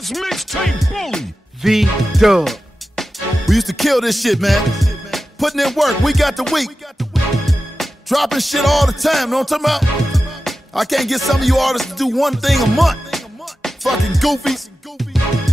best mixtape bully. V Dub. We used to kill this shit, man. Putting in work, we got the week. Dropping shit all the time, know what I'm talking about? I can't get some of you artists to do one thing a month. Fucking goofies.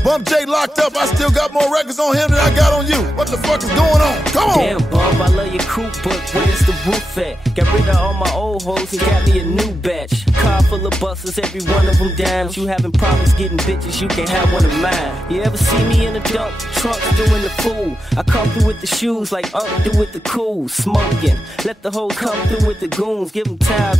Bump J locked up, I still got more records on him than I got on you. What the fuck is going on? Come on! Damn, Bump, I love your crew, but where's the roof at? Got rid of all my old hoes and got me a new batch. Car full of buses, every one of them dimes. You having problems getting bitches, you can have one of mine. You ever see me in the dump trunks doing the fool? I come through with the shoes like Unc do with the cool. Smoking, let the hoes come through with the goons. Give them towels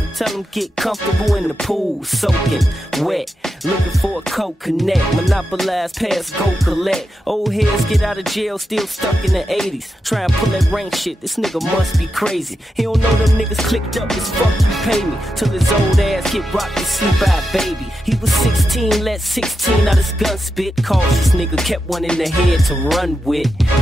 and tell them get comfortable in the pool. Soaking, wet, looking for a coke connect. Monopolize, pass, go collect. Old heads get out of jail, still stuck in the 80s. Try and pull that rank shit, this nigga must be crazy. He don't know them niggas clicked up as fuck you pay me. Till his old ass get rocked to sleep out, baby. He was 16, let 16 out his gun spit. Cautious nigga kept one in the head to run with.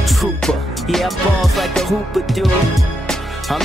Trooper, yeah, I balls like a hooper dude.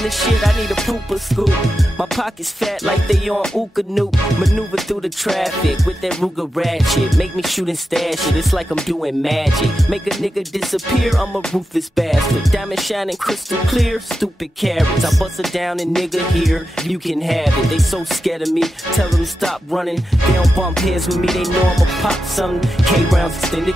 I'm the shit, I need a pooper scoop. My pockets fat like they on Ookanoop. Maneuver through the traffic with that Ruger ratchet. Make me shoot and stash it, it's like I'm doing magic. Make a nigga disappear, I'm a ruthless bastard. Diamond shining crystal clear, stupid carrots. I bust it down and nigga here, you can have it. They so scared of me, tell them to stop running. They don't bump heads with me, they know I'ma pop something. K rounds, extended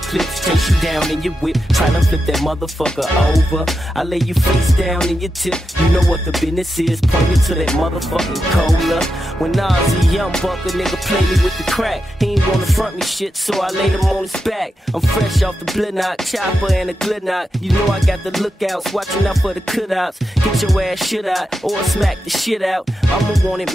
clips, chase you down in your whip. Tryna flip that motherfucker over. I lay you face down in your tip. You know what the business is. Point me to that motherfucking cola. When Nas a young buck, a nigga play me with the crack. He ain't wanna front me shit, so I laid him on his back. I'm fresh off the Blinnock, chopper and a Glennock. You know I got the lookouts, watching out for the cutouts. Get your ass shit out, or smack the shit out. I'm a wanted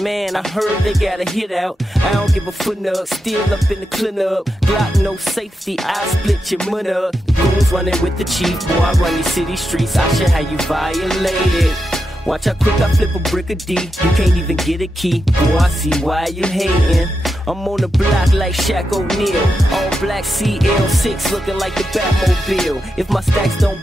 man, I heard they got a hit out. I don't give a foot up, still up in the cleanup. Glock no safety, I split your money up. Goons running with the chief, boy, I run these city streets. I should have you violated. Watch how quick I flip a brick of D. You can't even get a key. Boy, I see why you hating. I'm on the block like Shaq O'Neal. All black CL6 looking like the Batmobile. If my stacks don't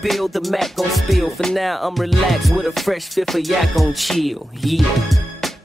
build, the Mac gon' spill. For now, I'm relaxed with a fresh fifth of yak on chill. Yeah.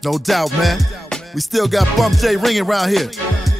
No doubt, man. We still got Bump J ringing around here.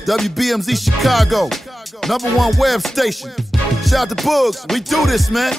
WBMZ Chicago, number one web station. Shout out to Bugs. We do this, man.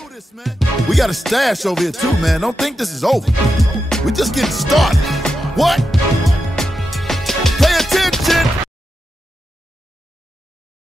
We got a stash over here too, man. Don't think this is over. We're just getting started. What?